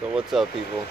So what's up people? You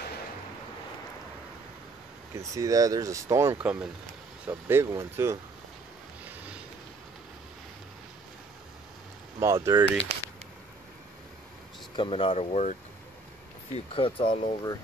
can see that there's a storm coming. It's a big one too. I'm all dirty. Just coming out of work. A few cuts all over.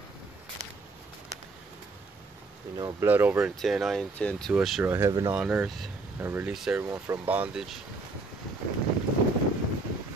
You know, blood over intent. I intend to usher a heaven on earth and release everyone from bondage.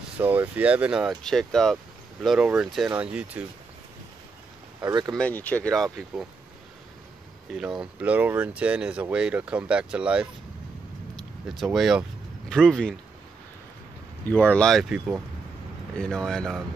So if you haven't uh, checked out Blood Over Intent on YouTube, I recommend you check it out, people. You know, Blood Over Intent is a way to come back to life. It's a way of proving you are alive, people. You know, and um,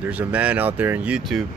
there's a man out there in YouTube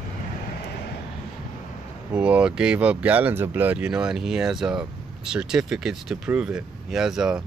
who uh, gave up gallons of blood, you know, and he has uh, certificates to prove it. He has a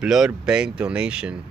blood bank donation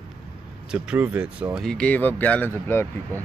to prove it. So he gave up gallons of blood, people,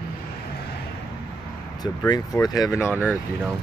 to bring forth heaven on earth, you know.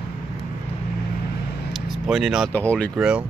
It's pointing out the Holy Grail,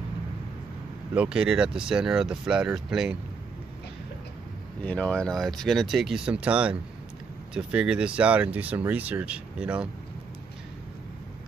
located at the center of the flat earth plane. You know, and uh, it's going to take you some time to figure this out and do some research, you know.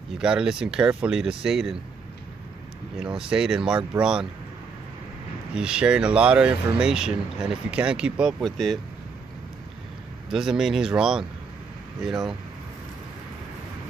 You got to listen carefully to Satan. You know, Satan, Mark Braun he's sharing a lot of information and if you can't keep up with it doesn't mean he's wrong you know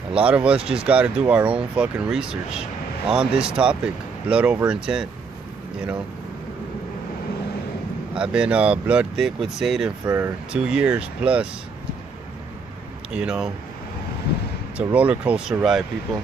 a lot of us just got to do our own fucking research on this topic blood over intent you know i've been uh, blood thick with satan for two years plus you know it's a roller coaster ride people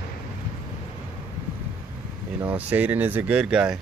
you know satan is a good guy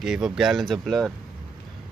gave up gallons of blood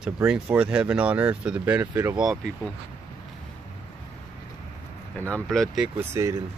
to bring forth heaven on earth for the benefit of all people. And I'm blood thick with Satan.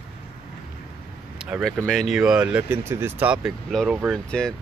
I recommend you uh, look into this topic, blood over intent,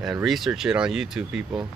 and research it on YouTube, people.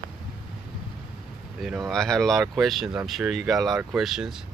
You know, I had a lot of questions. I'm sure you got a lot of questions.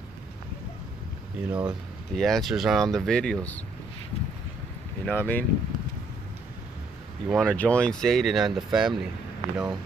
You know, the answers are on the videos. You know what I mean? you want to join Satan and the family, you know,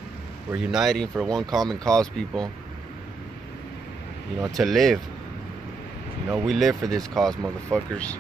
we're uniting for one common cause, people. You know, to live. You know, we live for this cause, motherfuckers.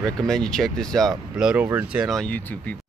Recommend you check this out. Blood Over Intent on YouTube, people.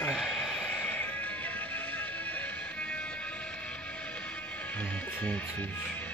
Francis.